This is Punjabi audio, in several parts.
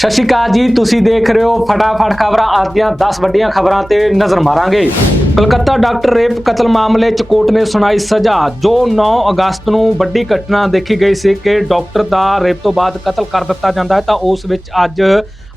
ਸਤਿ ਸ਼੍ਰੀ ਅਕਾਲ ਜੀ, ਤੁਸੀਂ ਦੇਖ ਰਹੇ ਹੋ ਫਟਾਫਟ ਖਬਰਾਂ। ਆਦੀਆਂ 10 ਵੱਡੀਆਂ ਖਬਰਾਂ ਤੇ ਨਜ਼ਰ ਮਾਰਾਂਗੇ। ਕਲਕੱਤਾ ਡਾਕਟਰ ਰੇਪ ਕਤਲ ਮਾਮਲੇ 'ਚ ਕੋਰਟ ਨੇ ਸੁਣਾਈ ਸਜ਼ਾ। ਜੋ 9 ਅਗਸਤ ਨੂੰ ਵੱਡੀ ਘਟਨਾ ਦੇਖੀ ਗਈ ਸੀ ਕਿ ਡਾਕਟਰ ਦਾ ਰੇਪ ਤੋਂ ਬਾਅਦ ਕਤਲ ਕਰ ਦਿੱਤਾ ਜਾਂਦਾ ਹੈ, ਤਾਂ ਉਸ ਵਿੱਚ ਅੱਜ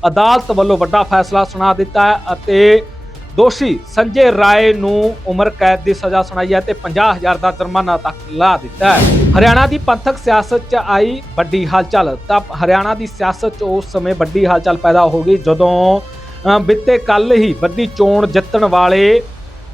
ਅਦਾਲਤ ਵੱਲੋਂ ਵੱਡਾ ਫੈਸਲਾ ਸੁਣਾ ਦਿੱਤਾ ਹੈ ਅਤੇ ਦੋਸ਼ੀ ਸੰਜੇ ਰਾਏ ਨੂੰ ਉਮਰ ਕੈਦ ਦੀ ਸਜ਼ਾ ਸੁਣਾਈ ਹੈ ਤੇ 50000 ਦਾ ਜੁਰਮਾਨਾ ਤੱਕ ਲਾ ਦਿੱਤਾ ਹੈ। ਹਰਿਆਣਾ ਦੀ ਪੰਥਕ ਸਿਆਸਤ 'ਚ ਆਈ ਵੱਡੀ ਹਲਚਲ। ਤਾਂ ਹਰਿਆਣਾ ਦੀ ਸਿਆਸਤ 'ਚ ਉਸ ਸਮੇਂ ਵੱਡੀ ਹਲਚਲ ਪੈਦਾ ਹੋ ਗਈ ਜਦੋਂ ਅ, ਬੀਤੇ ਕੱਲ ਹੀ ਵੱਡੀ ਚੋਣ ਜਿੱਤਣ ਵਾਲੇ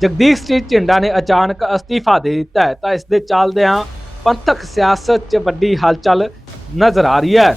ਜਗਦੀਸ਼ ਸਿੰਘ ਝਿੰਡਾ ਨੇ ਅਚਾਨਕ ਅਸਤੀਫਾ ਦੇ ਦਿੱਤਾ ਹੈ। ਤਾਂ ਇਸ ਦੇ ਚੱਲਦਿਆਂ ਪੰਥਕ ਸਿਆਸਤ 'ਚ ਵੱਡੀ ਹਲਚਲ ਨਜ਼ਰ ਆ ਰਹੀ ਹੈ।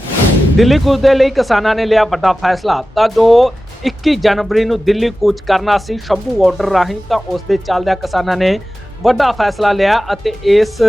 ਦਿੱਲੀ ਕੂਚ ਦੇ ਲਈ ਕਿਸਾਨਾਂ ਨੇ ਲਿਆ ਵੱਡਾ ਫੈਸਲਾ। ਤਾਂ ਜੋ 21 ਜਨਵਰੀ ਨੂੰ ਦਿੱਲੀ ਕੂਚ ਕਰਨਾ ਸੀ। ਸ਼ੰਭੂ ਆਰਡਰ ਰਾਹੀਂ ਤਾਂ ਉਸ ਦੇ ਚੱਲਦਿਆਂ ਕਿਸਾਨਾਂ ਨੇ ਵੱਡਾ ਫੈਸਲਾ ਲਿਆ ਅਤੇ ਇਸ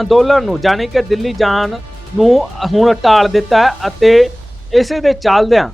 ਅੰਦੋਲਨ ਨੂੰ ਜਾਣੀ ਕਿ ਦਿੱਲੀ ਜਾਣ ਨੂੰ ਹੁਣ ਟਾਲ ਦਿੱਤਾ ਅਤੇ ਇਸੇ ਦੇ ਚੱਲਦਿਆਂ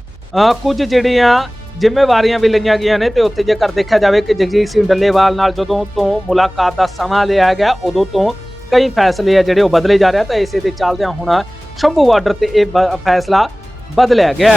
ਕੁਝ ਜਿਹੜੀਆਂ ਜ਼ਿੰਮੇਵਾਰੀਆਂ ਵੀ ਲਈਆਂ ਗਈਆਂ ਨੇ ਤੇ ਉੱਥੇ ਜੇਕਰ ਦੇਖਿਆ ਜਾਵੇ ਕਿ ਜਗਜੀਤ ਸਿੰਘ ਡੱਲੇਵਾਲ ਨਾਲ ਜਦੋਂ ਤੋਂ ਮੁਲਾਕਾਤ ਦਾ ਸਮਾਂ ਲਿਆ ਗਿਆ, ਉਦੋਂ ਤੋਂ ਕਈ ਫੈਸਲੇ ਆ ਜਿਹੜੇ ਉਹ ਬਦਲੇ ਜਾ ਰਹੇ ਤਾਂ ਇਸੇ ਦੇ ਚੱਲਦਿਆਂ ਹੁਣ ਸ਼ੰਭੂ ਬਾਰਡਰ ਤੇ ਇਹ ਬ- ਫੈਸਲਾ ਬਦਲਿਆ ਗਿਆ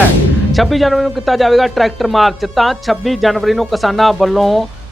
26 ਜਨਵਰੀ ਨੂੰ ਕੀਤਾ ਜਾਵੇਗਾ ਟਰੈਕਟਰ ਮਾਰਚ ਤਾਂ 26 ਜਨਵਰੀ ਨੂੰ ਕਿਸਾਨਾਂ ਵੱਲੋਂ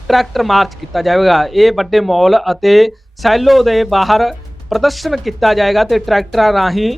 ਟਰੈਕਟਰ ਮਾਰਚ ਕੀਤਾ ਜਾਵੇਗਾ। ਇਹ ਵੱਡੇ ਮਾਲ ਅਤੇ ਸੈਲੋ ਦੇ ਬਾਹਰ ਪ੍ਰਦਰਸ਼ਨ ਕੀਤਾ ਜਾਏਗਾ ਤੇ ਟਰੈਕਟਰਾਂ ਰਾਹੀਂ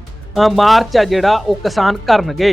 ਮਾਰਚ ਆ ਜਿਹੜਾ ਉਹ ਕਿਸਾਨ ਕਰਨਗੇ।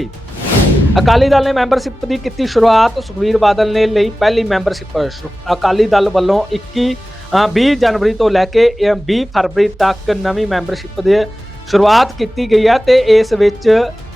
ਅਕਾਲੀ ਦਲ ਨੇ ਮੈਂਬਰਸ਼ਿਪ ਦੀ ਕੀਤੀ ਸ਼ੁਰੂਆਤ। ਸੁਖਵੀਰ ਬਾਦਲ ਨੇ ਲਈ ਪਹਿਲੀ ਮੈਂਬਰਸ਼ਿਪ ਸ਼ੁਰੂ- ਅਕਾਲੀ ਦਲ ਵੱਲੋਂ 21 ਅ, 20 ਜਨਵਰੀ ਤੋਂ ਲੈ ਕੇ ਅ, 20 ਫਰਵਰੀ ਤੱਕ ਨਵੀਂ ਮੈਂਬਰਸ਼ਿਪ ਦੀ ਸ਼ੁਰੂਆਤ ਕੀਤੀ ਗਈ ਹੈ ਤੇ ਇਸ ਵਿੱਚ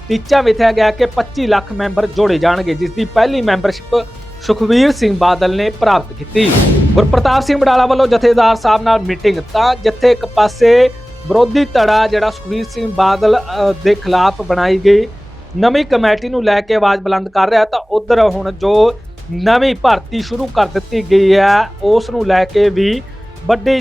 ਟੀਚਾ ਮਿਥਿਆ ਗਿਆ ਕਿ 25 ਲੱਖ ਮੈਂਬਰ ਜੋੜੇ ਜਾਣਗੇ, ਜਿਸ ਦੀ ਪਹਿਲੀ ਮੈਂਬਰਸ਼ਿਪ ਸੁਖਵੀਰ ਸਿੰਘ ਬਾਦਲ ਨੇ ਪ੍ਰਾਪਤ ਕੀਤੀ। ਗੁਰਪ੍ਰਤਾਪ ਸਿੰਘ ਬਡਾਲਾ ਵੱਲੋਂ ਜਥੇਦਾਰ ਸਾਹਿਬ ਨਾਲ ਮੀਟਿੰਗ, ਤਾਂ ਜਿੱਥੇ ਇੱਕ ਪਾਸੇ ਵਿਰੋਧੀ ਧੜਾ ਜਿਹੜਾ ਸੁਖਵੀਰ ਸਿੰਘ ਬਾਦਲ ਦੇ ਖਿਲਾਫ ਬਣਾਈ ਗਈ ਨਵੀਂ ਕਮੇਟੀ ਨੂੰ ਲੈ ਕੇ ਆਵਾਜ਼ ਬੁਲੰਦ ਕਰ ਰਿਹਾ, ਤਾਂ ਉਧਰ ਹੁਣ ਜੋ ਨਵੀਂ ਭਰਤੀ ਸ਼ੁਰੂ ਕਰ ਦਿੱਤੀ ਗਈ ਹੈ, ਉਸ ਨੂੰ ਲੈ ਕੇ ਵੀ ਵੱਡੇ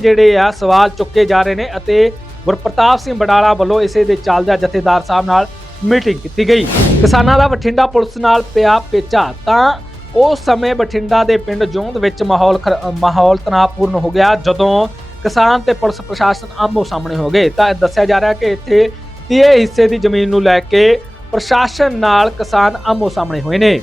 ਜਿਹੜੇ ਆ ਸਵਾਲ ਚੁੱਕੇ ਜਾ ਰਹੇ ਨੇ ਅਤੇ ਗੁਰਪ੍ਰਤਾਪ ਸਿੰਘ ਬਡਾਲਾ ਵੱਲੋਂ ਇਸੇ ਦੇ ਚੱਲਦਿਆਂ ਜਥੇਦਾਰ ਸਾਹਿਬ ਨਾਲ ਮੀਟਿੰਗ ਕੀਤੀ ਗਈ। ਕਿਸਾਨਾਂ ਦਾ ਬਠਿੰਡਾ ਪੁਲਿਸ ਨਾਲ ਪਿਆ ਪੇਚਾ। ਤਾਂ ਉਸ ਸਮੇਂ ਬਠਿੰਡਾ ਦੇ ਪਿੰਡ ਜੋਂਦ ਵਿੱਚ ਮਾਹੌਲ ਖਰ- ਮਾਹੌਲ ਤਣਾਅਪੂਰਨ ਹੋ ਗਿਆ, ਜਦੋਂ ਕਿਸਾਨ ਤੇ ਪੁਲਿਸ ਪ੍ਰਸ਼ਾਸਨ ਆਮੋ ਸਾਹਮਣੇ ਹੋ ਗਏ। ਤਾਂ ਦੱਸਿਆ ਜਾ ਰਿਹਾ ਕਿ ਇੱਥੇ ਤੀਏ ਹਿੱਸੇ ਦੀ ਜ਼ਮੀਨ ਨੂੰ ਲੈ ਕੇ ਪ੍ਰਸ਼ਾਸਨ ਨਾਲ ਕਿਸਾਨ ਆਮੋ ਸਾਹਮਣੇ ਹੋਏ ਨੇ।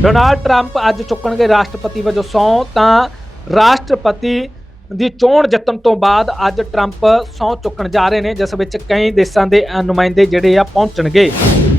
ਡੋਨਾਲਡ ਟਰੰਪ ਅੱਜ ਚੁੱਕਣਗੇ ਰਾਸ਼ਟਰਪਤੀ ਵਜੋਂ ਸਹੁੰ, ਤਾਂ ਰਾਸ਼ਟਰਪਤੀ ਦੀ ਚੋਣ ਜਿੱਤਣ ਤੋਂ ਬਾਅਦ ਅੱਜ ਟਰੰਪ ਸਹੁੰ ਚੁੱਕਣ ਜਾ ਰਹੇ ਨੇ, ਜਿਸ ਵਿੱਚ ਕਈ ਦੇਸ਼ਾਂ ਦੇ ਨੁਮਾਇੰਦੇ ਜਿਹੜੇ ਆ ਪਹੁੰਚਣਗੇ।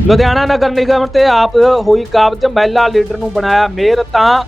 ਲੁਧਿਆਣਾ ਨਗਰ ਨਿਗਮ ਤੇ ਆਪ ਹੋਈ ਕਾਬਜ ਮਹਿਲਾ ਲੀਡਰ ਨੂੰ ਬਣਾਇਆ ਮੇਅਰ, ਤਾਂ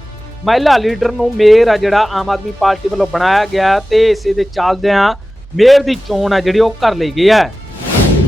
ਮਹਿਲਾ ਲੀਡਰ ਨੂੰ ਮੇਅਰ ਆ ਜਿਹੜਾ ਆਮ ਆਦਮੀ ਪਾਰਟੀ ਵੱਲੋਂ ਬਣਾਇਆ ਗਿਆ ਤੇ ਇਸੇ ਦੇ ਚੱਲਦਿਆਂ ਮੇਅਰ ਦੀ ਚੋਣ ਆ ਜਿਹੜੀ ਉਹ ਕਰ ਲਈ ਗਈ ਹੈ।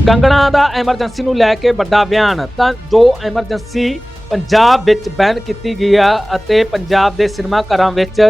ਕੰਗਣਾ ਦਾ ਐਮਰਜੈਂਸੀ ਨੂੰ ਲੈ ਕੇ ਵੱਡਾ ਬਿਆਨ, ਤਾਂ ਜੋ ਐਮਰਜੈਂਸੀ ਪੰਜਾਬ ਵਿੱਚ ਬੈਨ ਕੀਤੀ ਗਈ ਆ ਅਤੇ ਪੰਜਾਬ ਦੇ ਸਿਨੇਮਾ ਘਰਾਂ ਵਿੱਚ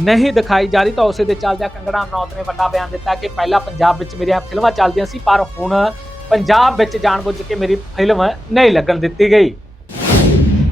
ਨਹੀਂ ਦਿਖਾਈ ਜਾ ਰਹੀ ਤਾਂ ਉਸੇ ਦੇ ਚੱਲਦਿਆਂ ਕੰਗੜਾ ਰਣੌਤ ਨੇ ਵੱਡਾ ਬਿਆਨ ਦਿੱਤਾ ਕਿ ਪਹਿਲਾਂ ਪੰਜਾਬ ਵਿੱਚ ਮੇਰੀਆਂ ਫਿਲਮਾਂ ਚੱਲਦੀਆਂ ਸੀ, ਪਰ ਹੁਣ ਪੰਜਾਬ ਵਿੱਚ ਜਾਣਬੁੱਝ ਕੇ ਮੇਰੀ ਫਿਲਮ ਨਹੀਂ ਲੱਗਣ ਦਿੱਤੀ ਗਈ।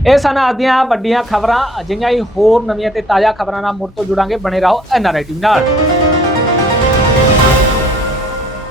ਇਹ ਸਨ ਅੱਜ ਦੀਆਂ ਵੱਡੀਆਂ ਖਬਰਾਂ। ਅਜਿਹੀਆਂ ਹੀ ਹੋਰ ਨਵੀਆਂ ਤੇ ਤਾਜ਼ਾ ਖਬਰਾਂ ਨਾਲ ਮੁੜ ਤੋਂ ਜੁੜਾਂਗੇ। ਬਣੇ ਰਹੋ ਐਨਆਰਆਈ ਟੀਵੀ ਨਾਲ।